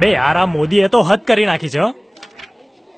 બે યાર આ મોદીએ તો હદ કરી નાખી છે હો.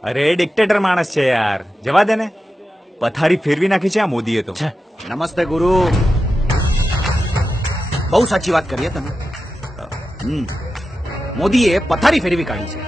અરે ડિક્ટેટર માણસ છે યાર. જવા દે ને. પથારી ફેરવી નાખી છે આ મોદીએ તો. છે. નમસ્તે ગુરુ. બહુ સાચી વાત કરી હે તમે. હમ. મોદીએ પથારી ફેરવી કાઢી છે.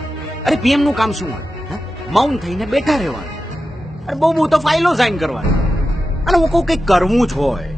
અરે પીએમનું કામ શું હોય? હે? મૌન થઈને બેઠા રહેવાનું. અરે બહુ બહુ તો ફાઇલો સાઇન કરવાની. અને હું કહું કંઈક કરવું જ હોય.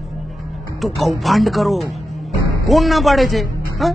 તો કૌભાંડ કરો. કોણ ના પાડે છે. હે?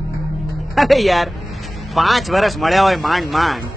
અરે યાર. પાંચ વર્ષ મળ્યા હોય માંડ માંડ,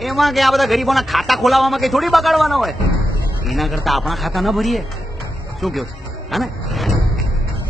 એમાં કે આ બધા ગરીબોના ખાતા ખોલાવવામાં કઈ થોડી બગાડવાના હોય? એના કરતા આપણા ખાતા ન ભરીએ. શું કહ્યું હા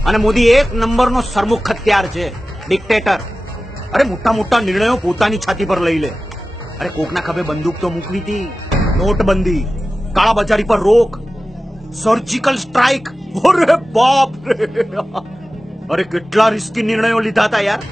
અને મોદી એક નંબરનો સરમુખ હત્યાર છે, ડિક્ટેટર. અરે મોટા મોટા નિર્ણયો પોતાની છાતી પર લઈ લે. અરે કોકના ખભે બંદૂક તો મૂકવી હતી. નોટબંધી, કાળા બજારી પર રોક. સર્જિકલ સ્ટ્રાઇક અરે બાપ રે. અરે કેટલા રિસ્કી નિર્ણયો લીધા હતા યાર.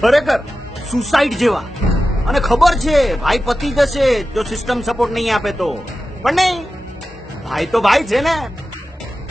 ખરેખર. સુસાઇડ જેવા. અને ખબર છે, ભાઈ પતી જશે, જો સિસ્ટમ સપોર્ટ નહીં આપે તો. પણ નહીં, ભાઈ તો ભાઈ છે ને.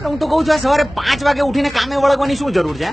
હું તો કહું છું સવારે પાંચ વાગે ઉઠીને કામે વળગવાની શું જરૂર છે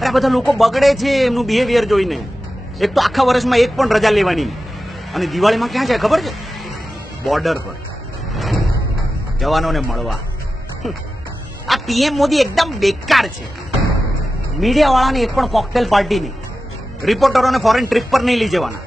અરે બધા લોકો બગડે છે એમનું બિહેવિયર જોઈને. એક તો આખા વર્ષમાં એક પણ રજા લેવાની અને દિવાળીમાં ક્યાં જાય, ખબર છે? બોર્ડર પર. જવાનોને મળવા. આ પીએમ મોદી એકદમ બેકાર છે. મીડિયા વાળાની એક પણ કોકટેલ પાર્ટી નહીં. રિપોર્ટરોને ફોરેન ટ્રીપ પર નહીં લઈ જવાના.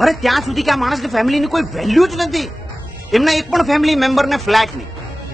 અરે, ત્યાં સુધી કે આ માણસની ફેમિલીની કોઈ વેલ્યુ જ નથી. એમના એક પણ ફેમિલી મેમ્બરને ફ્લેટ નહીં.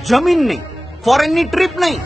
જમીન નહીં. ફોરેનની ટ્રીપ નહીં.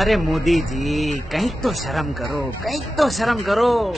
અરે, મોદીજી, કંઈક તો શરમ કરો, કંઈક તો શરમ કરો.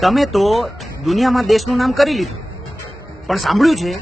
તમે તો દુનિયામાં દેશનું નામ કરી લીધું. પણ સાંભળ્યું છે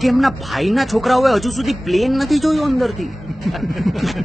કે એમના ભાઈના છોકરાઓએ હજુ સુધી પ્લેન નથી જોયું અંદરથી.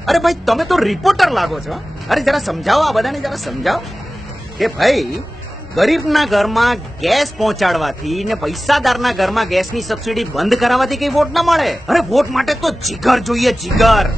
અરે, ભાઈ, તમે તો રિપોર્ટર લાગો છો. અરે, જરા સમજાવો આ બધાને, જરા સમજાવો. કે ભાઈ, ગરીબના ઘરમાં ગેસ પહોંચાડવાથી ને પૈસાદારના ઘરમાં ગેસની સબસિડી બંધ કરાવવાથી કઈ વોટ ના મળે? અરે, વોટ માટે તો જીગર જોઈએ, જીગર.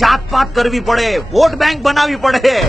જાતપાત કરવી પડે, વોટ બેંક બનાવવી પડે.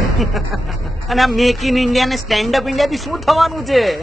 અને આ મેક ઇન ઇન્ડિયા ને સ્ટેન્ડ અપ ઇન્ડિયા થી શું થવાનું છે?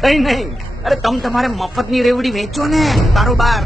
કઈ નહીં. અરે, તમ તમારે મફતની રેવડી વેચો ને, કારોબાર.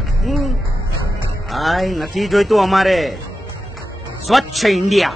હાય નથી જોઈતું અમારે. સ્વચ્છ ઇન્ડિયા.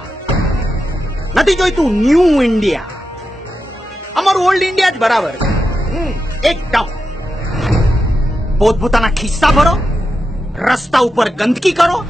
નથી જોઈતું ન્યૂ ઇન્ડિયા. અમારું ઓલ્ડ ઇન્ડિયા જ બરાબર. છે. એકદમ. પોતપોતાના ખિસ્સા ભરો રસ્તા ઉપર ગંદકી કરો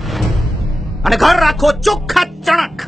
અને ઘર રાખો ચોખ્ખા ચણક.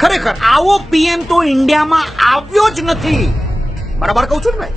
ખરેખર આવો પીએમ તો ઇન્ડિયામાં આવ્યો જ નથી. બરાબર કહું છું ને ભાઈ?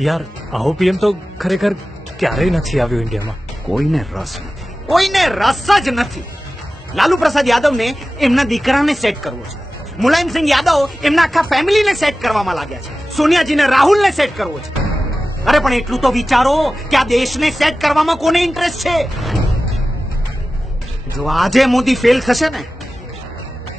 યાર આવો પીએમ તો ખરેખર ક્યારેય નથી આવ્યો ઇન્ડિયામાં કોઈને રસ નથી. કોઈને રસ જ નથી. લાલુ પ્રસાદ યાદવને એમના દીકરાને સેટ કરવો છે. મુલાયમસિંહ યાદવ એમના આખા ફેમિલીને સેટ કરવામાં લાગ્યા છે. સોનિયાજીને રાહુલને સેટ કરવો છે. અરે પણ એટલું તો વિચારો કે આ દેશને સેટ કરવામાં કોને ઇન્ટરેસ્ટ છે? જો આજે મોદી ફેલ થશે ને,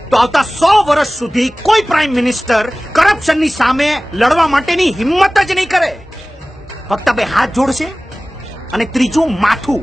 તો આવતા સો વર્ષ સુધી કોઈ પ્રાઇમ મિનિસ્ટર કરપ્શનની સામે લડવા માટેની હિંમત જ નહીં કરે. ફક્ત બે હાથ જોડશે અને ત્રીજું માથું.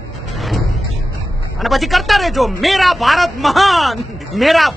અને પછી કરતા રહેજો, મેરા ભારત મહાન. મેરા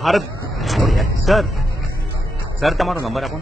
ભારત સર સર તમારો નંબર આપો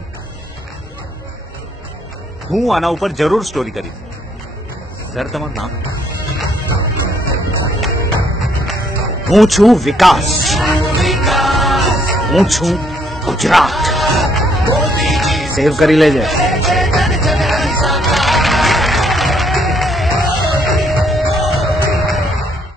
હું આના ઉપર જરૂર સ્ટોરી કરીશ. સર તમારું નામ? હું છું વિકાસ. હું છું ગુજરાત. સેવ કરી લેજે.